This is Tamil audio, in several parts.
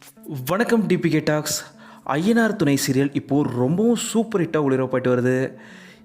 வணக்கம் டிபிகே டாக்ஸ் ஐயனார் துணை சீரியல் இப்போது ரொம்பவும் சூப்பர் ஹிட்டாக ஒளிரப்பட்டு வருது.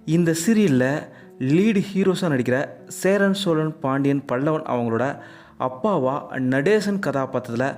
இந்த சீரியலில் லீடு ஹீரோஸாக நடிக்கிற சேரன் சோழன் பாண்டியன் பல்லவன் அவங்களோட அப்பாவா நடேசன் கதாபாத்திரத்தில்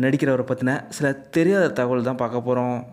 நடிக்கிறவரை பற்றின சில தெரியாத தகவல் தான் பார்க்க போகிறோம்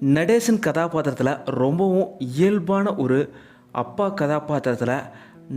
நடேசன் கதாபாத்திரத்தில் ரொம்பவும் இயல்பான ஒரு அப்பா கதாபாத்திரத்தில்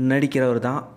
நடிக்கிறவர் தான்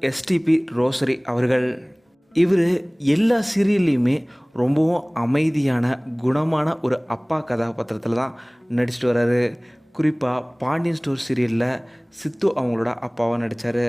எஸ்டிபி ரோசரி அவர்கள். இவர் எல்லா சீரியல்லையுமே ரொம்பவும் அமைதியான குணமான ஒரு அப்பா கதாபாத்திரத்தில் தான் நடிச்சிட்டு வர்றாரு குறிப்பாக பாண்டியன் ஸ்டோர் சீரியலில் சித்து அவங்களோட அப்பாவாக நடித்தார்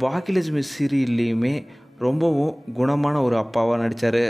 பாக்கியலட்சுமி சீரியல்லையுமே ரொம்பவும் குணமான ஒரு அப்பாவாக நடித்தார்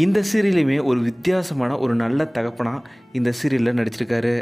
இந்த சீரியலையுமே ஒரு வித்தியாசமான ஒரு நல்ல தகப்பனாக இந்த சீரியலில் நடிச்சிருக்காரு.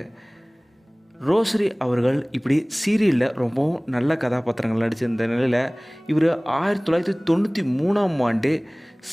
ரோஸ்ரி அவர்கள் இப்படி சீரியலில் ரொம்பவும் நல்ல கதாபாத்திரங்கள் நடிச்சிருந்த நிலையில் இவர் ஆயிரத்தி தொள்ளாயிரத்தி தொண்ணூற்றி மூணாம் ஆண்டு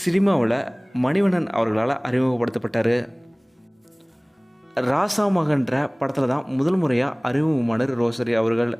சினிமாவில் மணிவண்ணன் அவர்களால் அறிமுகப்படுத்தப்பட்டார். ராசா மகன்ற படத்தில் தான் முதல் முறையாக அறிமுகமானார் ரோசரி அவர்கள்.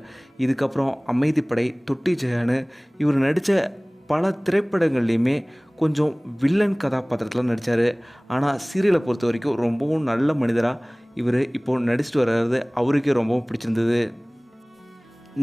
இதுக்கப்புறம் அமைதிப்படை தொட்டி ஜெயனு இவர் நடித்த பல திரைப்படங்கள்லையுமே கொஞ்சம் வில்லன் கதாபாத்திரத்தில் நடித்தார் ஆனால் சீரியலை பொறுத்த வரைக்கும் ரொம்பவும் நல்ல மனிதராக இவர் இப்போது நடிச்சிட்டு வர்றது அவருக்கே ரொம்பவும் பிடிச்சிருந்தது.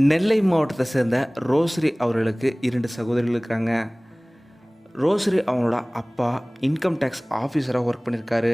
நெல்லை மாவட்டத்தை சேர்ந்த ரோஸ்ரி அவர்களுக்கு இரண்டு சகோதரிகள் இருக்கிறாங்க ரோஸ்ரி அவனோட அப்பா இன்கம் டேக்ஸ் ஆஃபீஸராக ஒர்க் பண்ணியிருக்காரு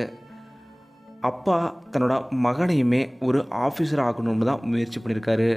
அப்பா தன்னோட மகனையுமே ஒரு ஆஃபீஸர் ஆகணும்னு தான் முயற்சி பண்ணியிருக்காரு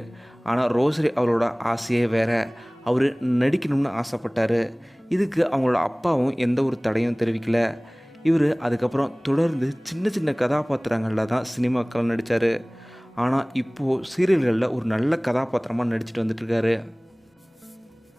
ஆனால் ரோசரி அவரோட ஆசையே வேற. அவர் நடிக்கணும்னு ஆசைப்பட்டார். இதுக்கு அவங்களோட அப்பாவும் எந்த ஒரு தடையும் தெரிவிக்கல. இவர் அதுக்கப்புறம் தொடர்ந்து சின்ன சின்ன கதாபாத்திரங்களில் தான் சினிமாக்கள் நடித்தார் ஆனால் இப்போது சீரியல்களில் ஒரு நல்ல கதாபாத்திரமாக நடிச்சிட்டு வந்துட்டுருக்காரு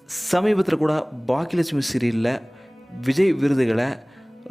சமீபத்தில் கூட பாக்கியலட்சுமி சீரியலில் விஜய் விருதுகளை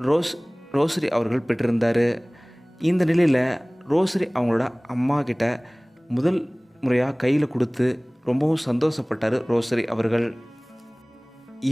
ரோஸ் ரோசரி அவர்கள் பெற்றிருந்தார். இந்த நிலையில் ரோசரி அவங்களோட அம்மா கிட்ட முதல் முறையாக கையில் கொடுத்து ரொம்பவும் சந்தோஷப்பட்டார் ரோசரி அவர்கள்.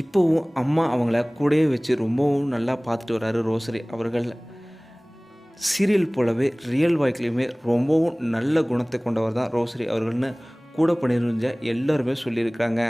இப்போவும் அம்மா அவங்கள கூடவே வச்சு ரொம்பவும் நல்லா பார்த்துட்டு வராரு ரோசரி அவர்கள். சீரியல் போலவே ரியல் வாழ்க்கையிலுமே ரொம்பவும் நல்ல குணத்தை கொண்டவர் தான் ரோசரி அவர்கள்னு கூட பண்ணியிருந்த எல்லாருமே சொல்லியிருக்கிறாங்க.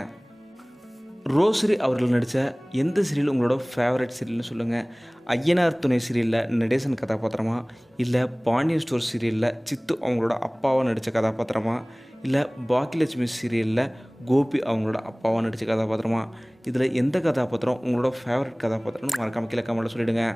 ரோசரி அவர்கள் நடித்த எந்த சீரியல் உங்களோட ஃபேவரட் சீரியல்னு சொல்லுங்கள் ஐயனார் துணை சீரியலில் நடேசன் கதாபாத்திரமா? இல்லை பாண்டியன் ஸ்டோர் சீரியலில் சித்து அவங்களோட அப்பாவாக நடித்த கதாபாத்திரமா? இல்லை பாக்கியலட்சுமி சீரியலில் கோபி அவங்களோட அப்பாவாக நடித்த கதாபாத்திரமா? இதில் எந்த கதாபாத்திரம் உங்களோட ஃபேவரட் கதாபாத்திரம்னு மறக்காம கீழே கமெண்ட்டில் சொல்லிவிடுங்க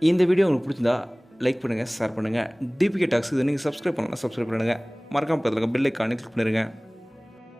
இந்த வீடியோ உங்களுக்கு பிடிச்சிருந்தா லைக் பண்ணுங்கள் ஷேர் பண்ணுங்கள் டிபிகே டாக்ஸ் இது நீங்கள் சப்ஸ்கிரைப் பண்ணலாம் சப்ஸ்கிரைப் பண்ணுங்கள் மறக்காமல் பக்கத்தில் பெல் ஐக்கானே கிளிக் பண்ணிடுங்க